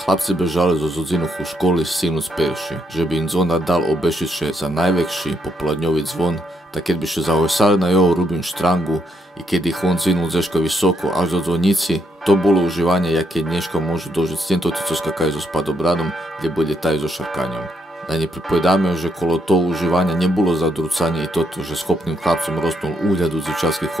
Chlapci bežali zo zodzinuch u školy sinu spevši, že by im zvona dal obešiše za najvekší popladňový zvon, tak keď by še zahojsali na jeho rubim štrangu i keď ich on zvinul zeško visoko až do zvonici, to bolo uživanje jaké dneško môžu dožiť s týmto co skakajú so spadobradom, kde bude taj so šarkanjom. najlepri pojedamy, że koło to nije bilo było zadrucania i to, że schopnym chłopcom rosnął ugled u dzieciarskich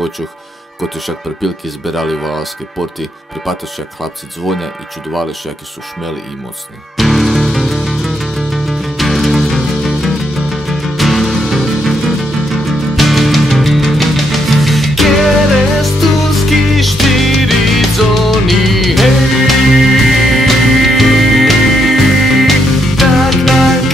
oczach, kotyż jak prepilki zbierali walalskie porti, pripataš jak chłopcy dzwonia i czudowali, że jakie są szmieli i mocni.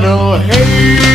bottle. Hey.